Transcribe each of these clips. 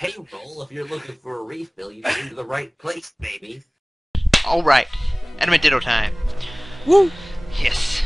payroll. If you're looking for a refill, you came to the right place, baby. Alright, Ditto time. Woo! Yes.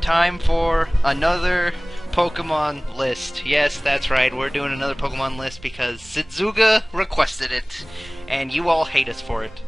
Time for another Pokemon list. Yes, that's right, we're doing another Pokemon list because Sidzuga requested it, and you all hate us for it.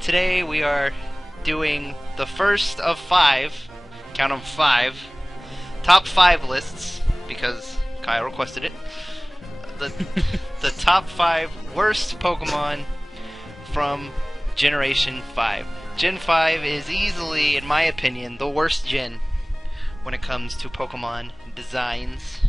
Today we are doing the first of five, count them five, top five lists, because Kyle requested it. The, the top five worst Pokemon from Generation 5. Gen 5 is easily, in my opinion, the worst gen when it comes to Pokemon designs.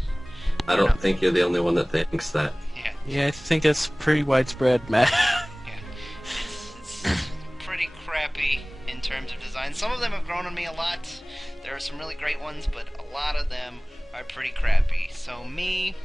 I don't think you're the only one that thinks that. Yeah, Yeah, I think that's pretty widespread, Matt. yeah. It's, it's pretty crappy in terms of design. Some of them have grown on me a lot. There are some really great ones, but a lot of them are pretty crappy. So me,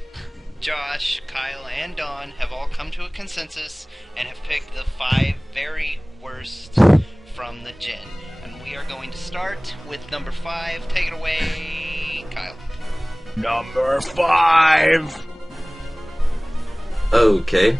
Josh, Kyle, and Don have all come to a consensus and have picked the five very worst from the gin. And we are going to start with number five. Take it away, Kyle. Number five. Okay.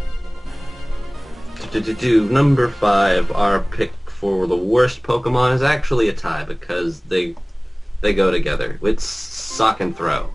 Do number five. Our pick for the worst Pokemon is actually a tie because they they go together. It's Sawk and Throh.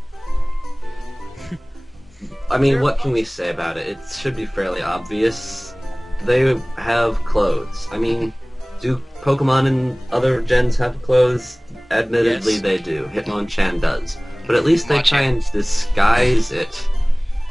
I mean, what can we say about it? It should be fairly obvious. They have clothes. I mean, do Pokemon and other gens have clothes? Admittedly, Yes. they do. Hitmonchan does. But at least they try and disguise it.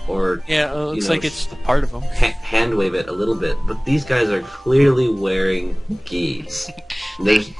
Or Yeah, it looks know, like it's a part of them. ha- hand wave it a little bit, but these guys are clearly wearing gis. There's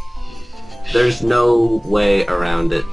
there's no way around it,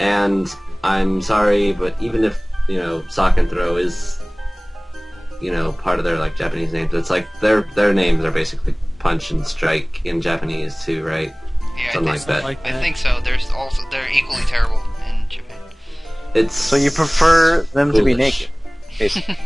and I'm sorry, but even if you know Sawk and Throh is you know part of their like Japanese names, it's like their their names are basically punch and strike in Japanese too, right? Yeah, I Something think, like Something that. like I think so. There's also they're equally terrible in Japan. It's So you prefer them to be naked? Basically.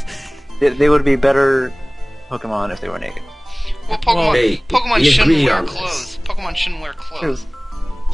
they, they would be better Pokemon if they were naked. Well, Pokemon, Hey, Pokemon we shouldn't agree wear on this. clothes. Pokemon shouldn't wear clothes.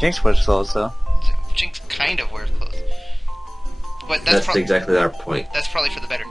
Jinx wears clothes though. Jinx kind of wears clothes, but that's That's prob- exactly our point. that's probably for the better.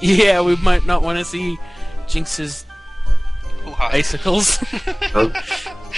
Yeah, we might not want to see Jinx's Hoo-ha. icicles. Oh,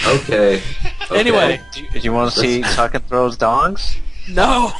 okay. okay. Anyway. Do you, do you want to see Sawk and Throh's dongs? no!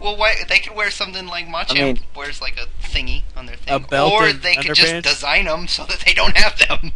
Well, why they could wear something like Machamp I mean- wears like a thingy on their thing, A belt or they could just design them so that they don't have them.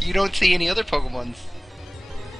you don't see any other Pokemon's.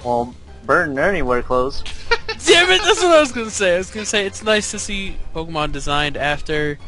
Well, Bert and Ernie wear clothes. Damn it, that's what I was gonna say. I was gonna say it's nice to see Pokemon designed after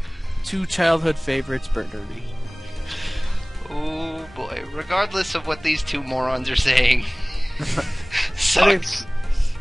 two childhood favorites, Bert and Ernie. Oh boy! Regardless of what these two morons are saying, I Sawk, think,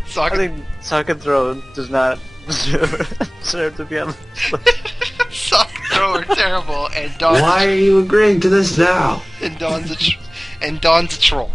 Sawk, I think Sawk and Throh does not deserve, deserve to be on this list. Sawk Throh are terrible, and Don Why are you agreeing to this now? and Don's a tr- and Don's a troll.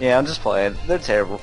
Yeah, I'm just playing. They're terrible.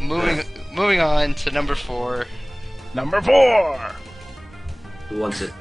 Moving moving on to number four. Number four. Who wants it?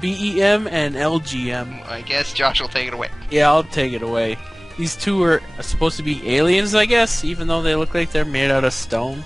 BEM E and Elgyem. I guess Josh will take it away. Yeah, I'll take it away. These two are supposed to be aliens, I guess, even though they look like they're made out of stone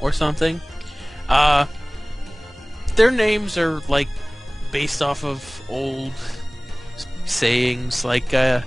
or something. Uh, their names are like based off of old sayings, like uh,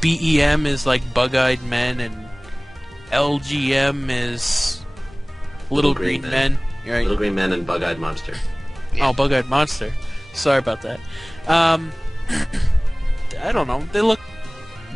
BEM is like bug-eyed men, and LGM is little, Little green, green men. men. Right. Little Green Men and Bug-Eyed Monster. Yeah. Oh, bug-eyed monster. Sorry about that. Um, I don't know. They look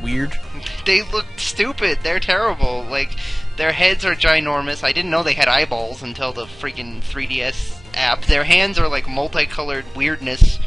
weird. They look stupid. They're terrible. Like their heads are ginormous. I didn't know they had eyeballs until the freaking 3DS app. Their hands are like multicolored weirdness.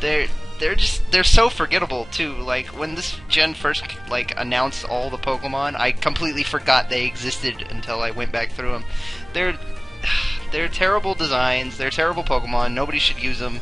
They're they're just they're so forgettable too. Like when this gen first like announced all the Pokemon, I completely forgot they existed until I went back through them. They're they're terrible designs. They're terrible Pokemon. Nobody should use them.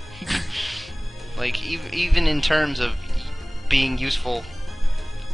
like even even in terms of being useful,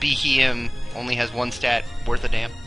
Beheeyem only has one stat worth a damn.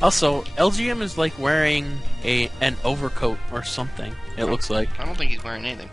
Also, Elgyem is like wearing a an overcoat or something. It looks like. I don't think he's wearing anything.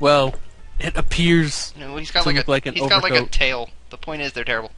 Well, it appears. No, he's got To like look a like an he's got like a tail. The point is they're terrible.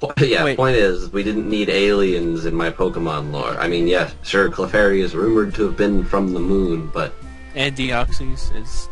Po- yeah, Wait. point is, we didn't need aliens in my Pokemon lore. I mean, yeah, sure, Clefairy is rumored to have been from the moon, but And Deoxys is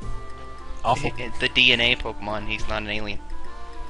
awful. The DNA Pokemon. He's not an alien.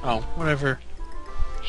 Oh, whatever.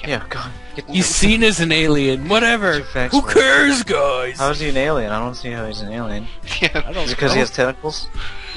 Yeah, God. Get, He's seen as an alien. Whatever. Facts, Who cares, guys? How is he an alien? I don't see how he's an alien. Yeah, I don't Is it because he has tentacles?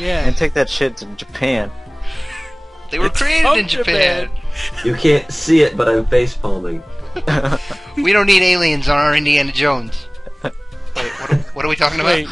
Yeah. And take that shit to Japan. they were It's created from in Japan. you can't see it, but I'm face palming. We don't need aliens on our Indiana Jones. Wait, what are, what are we talking about?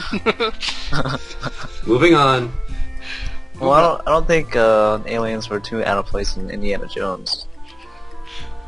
Moving on. well, I don't, I don't think uh, aliens were too out of place in Indiana Jones.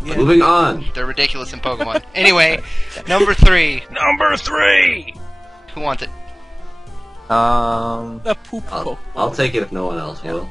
Yeah. Moving on. They're ridiculous in Pokemon. Anyway, number three. Number three. Who wants it? Um, The poop I'll, poke. I'll take it if no one else will.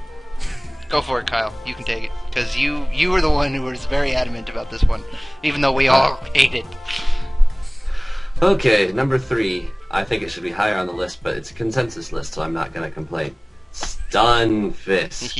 Go for it, Kyle. You can take it because you you were the one who was very adamant about this one, even though we all hate it. Okay, number three. I think it should be higher on the list, but it's a consensus list, so I'm not gonna complain. Stunfisk.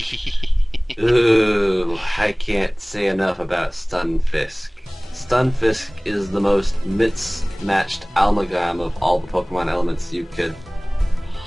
Ooh, I can't say enough about Stunfisk. Stunfisk is the most mismatched amalgam of all the Pokemon elements you could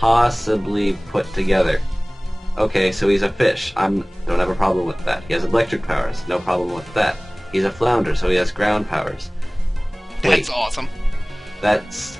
possibly put together. Okay, so he's a fish. I'm don't have a problem with that. He has electric powers. No problem with that. He's a flounder, so he has ground powers. That's awesome. That's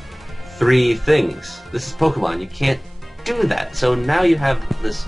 three things. This is Pokemon. You can't do that. So now you have this.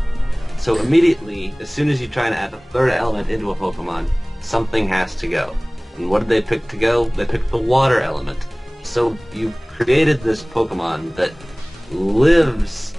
So immediately, as soon as you try to add a third element into a Pokemon, something has to go. And what did they pick to go? They picked the water element. So you've created this Pokemon that lives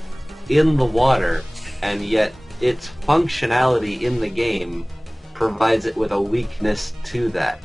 in the water, and yet its functionality in the game provides it with a weakness to that.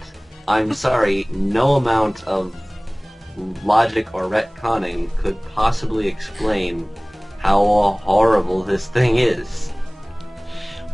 I'm sorry, no amount of logic or retconning could possibly explain how horrible this thing is.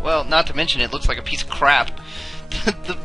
Well, not to mention it looks like a piece of crap. the,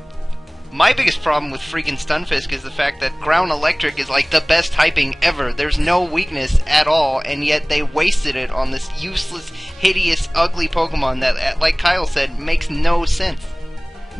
my biggest problem with freaking Stunfisk is the fact that Ground Electric is like the best typing ever. There's no weakness at all, and yet they wasted it on this useless, hideous, ugly Pokemon that, uh, like Kyle said, makes no sense.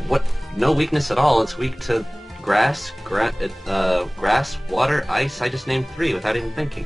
What? No weakness at all. It's weak to grass, gra- uh, grass, water, ice. I just named three without even thinking.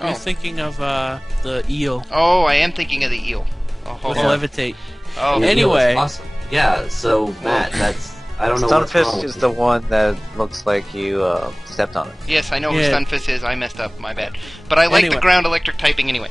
I was Oh. thinking of uh, the eel Oh, I am thinking of the eel. Oh, hold with on. levitate. Oh, The eel is Anyway. awesome. Yeah. So Matt, that's I don't know. what's wrong Stunfisk with is you. the one that looks like you uh, stepped on it. yes, I know Yeah. who Stunfisk is. I messed up. My bad. But I like the Ground Electric typing anyway.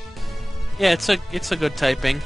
Yeah, it's a it's a good typing,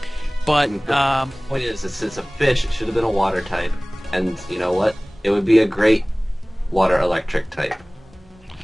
but um, point is, it's, it's a fish. It should have been a water type, and you know what? It would be a great water electric type.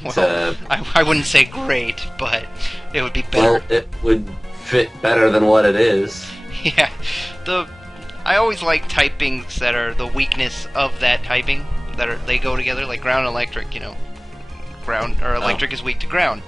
Well, So- I, I wouldn't say great, but it would be Well, better. it would fit better than what it is. Yeah, the I always like typings that are the weakness of that typing that are they go together like ground electric. You know, ground or oh. electric is weak to ground,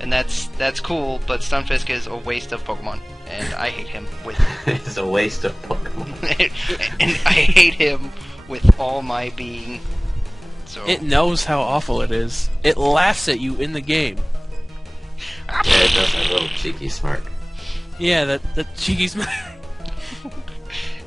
and that's that's cool. But Stunfisk is a waste of Pokemon, and I hate him with it's a waste of Pokemon. and I hate him with all my being. So it knows how awful it is. It laughs at you in the game. Yeah, it does have a little cheeky smirk. Yeah, that that cheeky smile.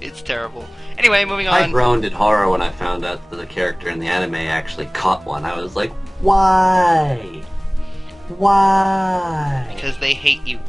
it's terrible. Anyway, moving on. I on. groaned in horror when I found out that the character in the anime actually caught one. I was like, why? Why? because they hate you.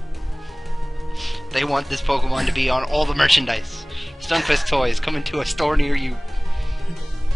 They want this Pokemon to be on all the merchandise. Stunfisk toys coming to a store near you.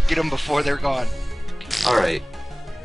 Get them before they're gone. Alright.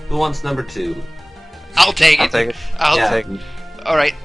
Who wants number two? I'll take it. I'll take it. I'll Yeah. Take it. All right,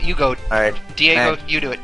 you go, Alright, Diego. Matt. You do it.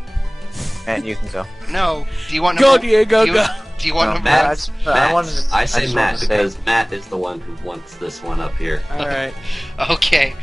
Matt, you can go. No. Do you want Go, number? Diego, you, go. Do you want No, number? Matt, one? I just- I wanted to- I I say just Matt wanted to say- because Matt is the one who wants this one up here. All right. Okay.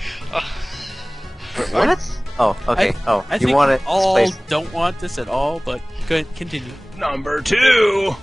What? Oh, okay. I- oh, I you think want it all space. don't want this at all, but good. Continue. Number two.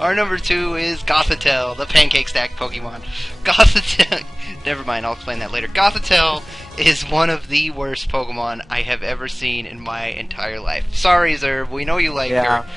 Our number two is Gothitelle, the pancake stack Pokemon. Gothitelle. Never mind. I'll explain that later. Gothitelle is one of the worst Pokemon I have ever seen in my entire life. Sorry, Zerb. We know you like Yeah. her.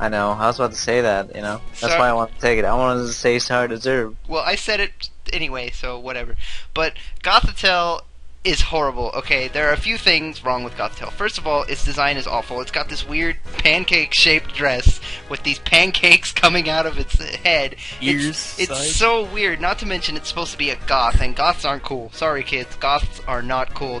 I know. I was about to say that. You know, that's So- why I wanted to take it. I wanted to say sorry to Zerb. Well, I said it anyway, so whatever. But Gothitelle is horrible. Okay, there are a few things wrong with Gothitelle. First of all, its design is awful. It's got this weird pancake-shaped dress with these pancakes coming out of its head. Ears, It's, it's so weird. Not to mention, it's supposed to be a goth, and goths aren't cool. Sorry, kids, goths are not cool.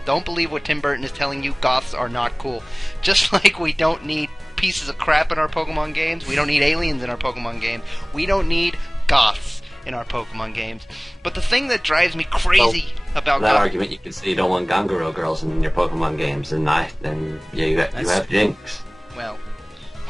Don't believe what Tim Burton is telling you. Goths are not cool. Just like we don't need pieces of crap in our Pokemon games, we don't need aliens in our Pokemon games. We don't need goths in our Pokemon games. But the thing that drives me crazy about that argument, you can say you don't want Ganguro girls in your Pokemon games, and I, then yeah, you, got, you have Jinx. well,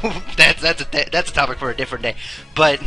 that's that's a that's a topic for a different day. But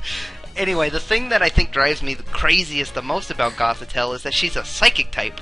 anyway, the thing that I think drives me the craziest, the most about Gothitelle is that she's a psychic type,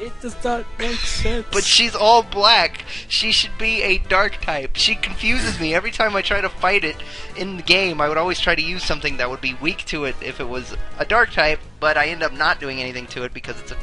It does not make sense. but she's all black. She should be a dark type. She confuses me every time I try to fight it in the game. I would always try to use something that would be weak to it if it was a dark type, but I end up not doing anything to it because it's a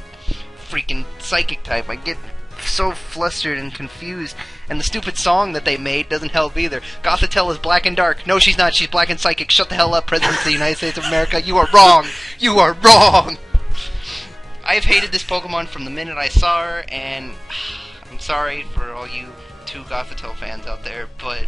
freaking psychic type. I get so flustered and confused, and the stupid song that they made doesn't help either. Gothitelle is black and dark. No, she's not. She's black and psychic. Shut the hell up, President of the United States of America. You are wrong. You are wrong. I've hated this Pokemon from the minute I saw her, and I'm sorry for all you two Gothitelle fans out there, but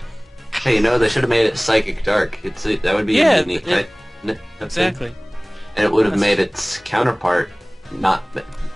Hey, you know they should have made it Psychic Dark. It's a, that would be Yeah, a unique it- type. n- thing. exactly. and it would have That's- made its counterpart not.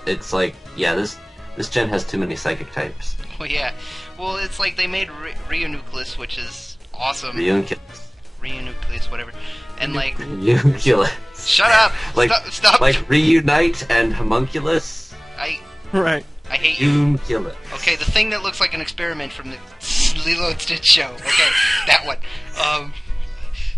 It's like yeah, this this gen has too many Psychic types. well, yeah. Well, it's like they made Re- Reunucleus, which is awesome. Reuniclus. Reunucleus, whatever, and like, Reuniclus. shut up. Like stop. Stop. like reunite and homunculus. I Right. I hate you. Reuniclus. Okay, the thing that looks like an experiment from the Lilo and Stitch show. Okay, that one. Um,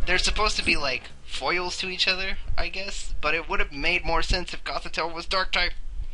they're supposed to be like foils to each other, I guess, but it would have made more sense if Gothitelle was Dark type.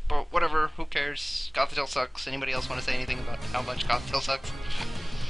But whatever, who cares? Gothitelle sucks. Anybody else want to say anything about how much Gothitelle sucks?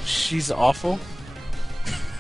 She's awful.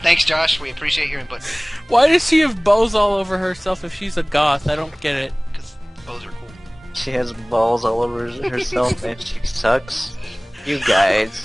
Thanks, Josh. We appreciate your input. Why does she have bows all over herself if she's a goth? I don't get it. Because bows are cool. She has balls all over herself and she sucks. You guys.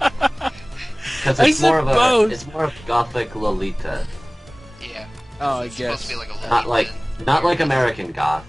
Because I it's more of a both. it's more of gothic Lolita, Yeah. Oh, I It's supposed to guess. be like a little not like not like American goth.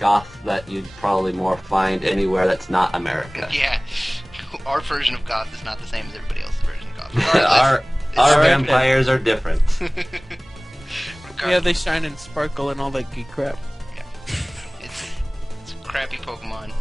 Goth that you'd probably more find anywhere that's not America. Yeah. Our version of Goth is not the same as everybody else's version of Goth. Our it's- our Alright. vampires are different. Yeah, they shine and sparkle and all that geek crap. It's, it's crappy Pokemon,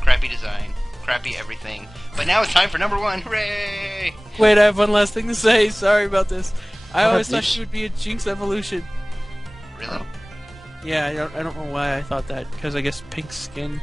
crappy design, crappy everything. But now it's time for number one. Hooray! Wait, I have one last thing to say. Sorry about this. I What, always thought sh- she would be a Jinx evolution. Really? Oh. Yeah, I don't, I don't know why I thought that because I guess pink skin.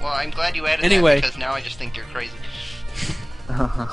Well, I'm glad you added Anyway. that because now I just think you're crazy.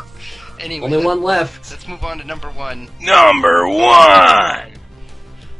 Anyway, Only one left. Let's move on to number one. Number one.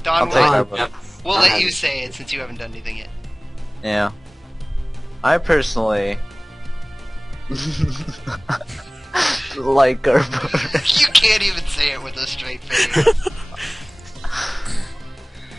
Don, I'll we'll, take let, that. Yep. we'll I let you say it since you haven't done anything yet. yeah. I personally like Garbodor. You can't even say it with a straight face.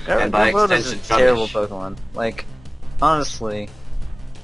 And by Garbodor is a terrible Trubbish. Pokemon. Like, honestly,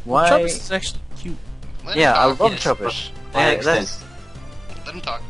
why? Trubbish is actually cute. Let him Yeah, I love Yes, Trubbish. By Yeah, extension. that's, Let him talk.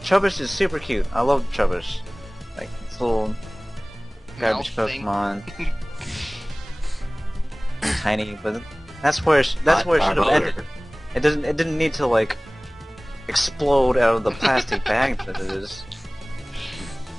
Trubbish is super cute. I love Trubbish. Like, it's a little garbage Mouth. Pokemon. Tiny, but that's where it sh- that's where it should have ended. It didn't. It didn't need to like explode out of the plastic bag that it is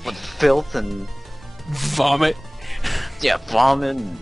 with filth and Vomit. yeah, vomit and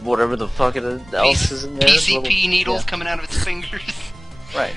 whatever the fuck it is, else is in there. PCP little- needles yeah, coming out of its fingers. right.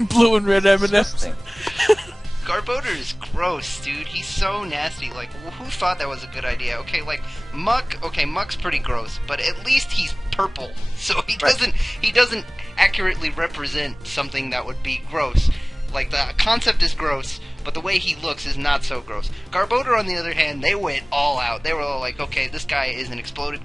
Blue and red M&Ms. Garbodor is gross, dude. He's so nasty. Like, who thought that was a good idea? Okay, like Muk. Okay, Muk's pretty gross, but at least he's purple, so he Right. doesn't he doesn't accurately represent something that would be gross. Like the concept is gross, but the way he looks is not so gross. Garbodor, on the other hand, they went all out. They were all like, okay, this guy is an exploded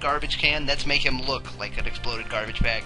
garbage can. Let's make him look like an exploded garbage bag.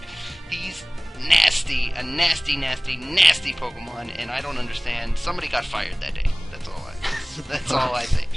He's nasty, a nasty, nasty, nasty Pokemon, and I don't understand. Somebody got fired that day. That's all I. That's all I think.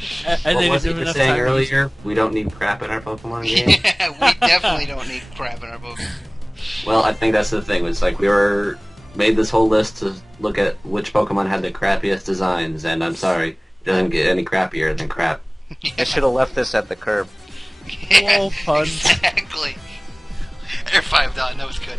And What they was didn't you enough saying time use- earlier? We don't need crap in our Pokemon game. yeah, we definitely don't need crap in our Pokemon. well, I think that's the thing. Was like we were made this whole list to look at which Pokemon had the crappiest designs, and I'm sorry, it doesn't get any crappier than crap. I should have left this at the curb. Yeah, Lol, puns. Exactly. One. That was good.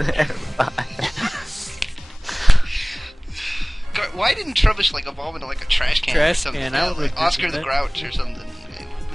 Gar- Why didn't Trubbish like evolve into like a trash can or something? can, I Yeah, like Oscar the. Grouch or something.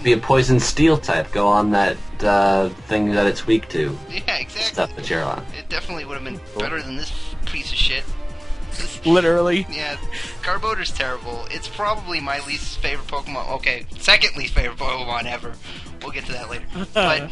Be a poison steel type. Go on that uh, thing that it's weak to. Yeah, exactly. Stuff that you're on. It definitely would have been better than this piece of shit. This- Literally. yeah, Garbodor's terrible. It's probably my least favorite Pokemon. Okay, second least favorite Pokemon ever. We'll get to that later. But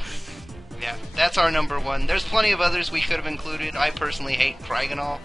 yeah, that's our number one. There's plenty of others we could have included. I personally hate Cryogonal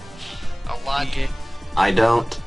a lot. Yeah. I don't.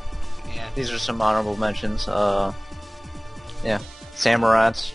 Yeah. These are some honorable mentions. Uh, yeah, Samurotts.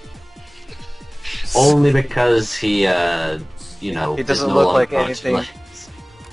Only because he, uh, you know, He doesn't no look like anything. Legs.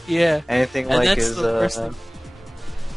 Yeah. Anything And like his the uh, first thing-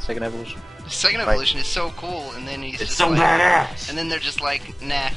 second evolution. Second Right. evolution is so cool, and then he's It's just so like, badass. and then they're just like, nah.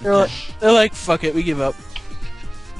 They're like, they're like, fuck it, we give up.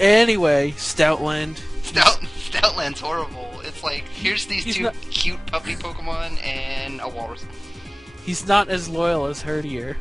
Anyway, Stoutland. Stout Stoutland's horrible. It's like here's these He's two not- cute puppy Pokemon and a walrus. He's not as loyal as Herdier.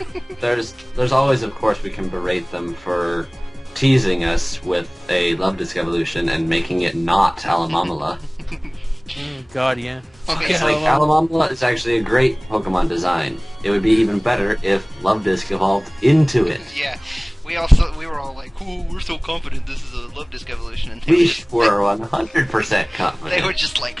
There's, there's always, of course, we can berate them for teasing us with a Luvdisc evolution and making it not Alomomola. Mm, God, yeah. Okay, It's like well- Alomomola is actually a great Pokemon design. It would be even better if Luvdisc evolved into it. Yeah, we also we were all like, "Ooh, we're so confident this is a Luvdisc evolution," and they were We just, were 100% confident. they were just like,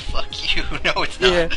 "Fuck you, no, it's not." Yeah.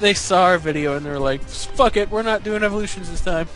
They saw our video and they were like, fuck it, we're not doing evolutions this time.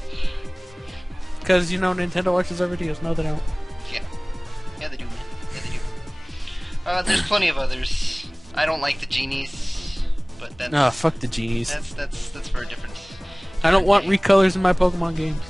Because, you know, Nintendo watches our videos. No, they don't. Yeah, they do, man. Yeah, they do. Uh, there's plenty of others. I don't like the genies, but that's Ah, fuck the genies. that's that's that's for a different. I don't want recolors in my Pokemon games.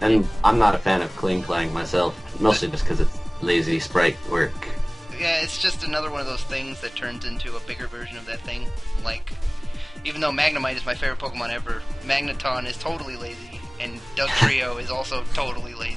And I'm not a fan of Klinklang myself, mostly just because it's lazy sprite work. Yeah, it's just another one of those things that turns into a bigger version of that thing. Like, even though Magnemite is my favorite Pokemon ever, Magneton is totally lazy, and Dugtrio is also totally lazy.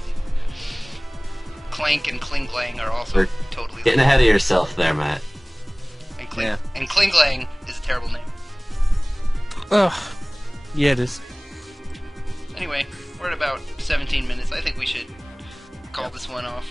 Klang and Klinklang are also We're totally Getting lazy. ahead of yourself there, Matt. And, Kling- Yeah. and Klinklang is a terrible name. Ugh. Yeah, it is. Anyway, we're at about 17 minutes. I think we should call this one off.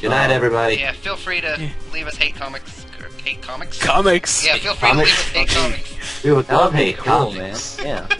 Good night, um, everybody. Yeah, feel free to Yeah. leave us hate comics. Or hate comics? Comics! yeah, feel free Comics. to leave us hate comics. We would love hate cool, comics. man. Yeah.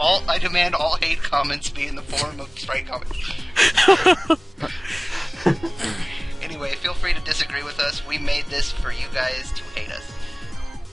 All I demand all hate comments be in the form of Sprite comics. anyway, feel free to disagree with us. We made this for you guys to hate us.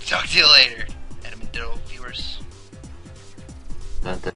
Talk to you later, Adamant Ditto viewers. Dun, dun.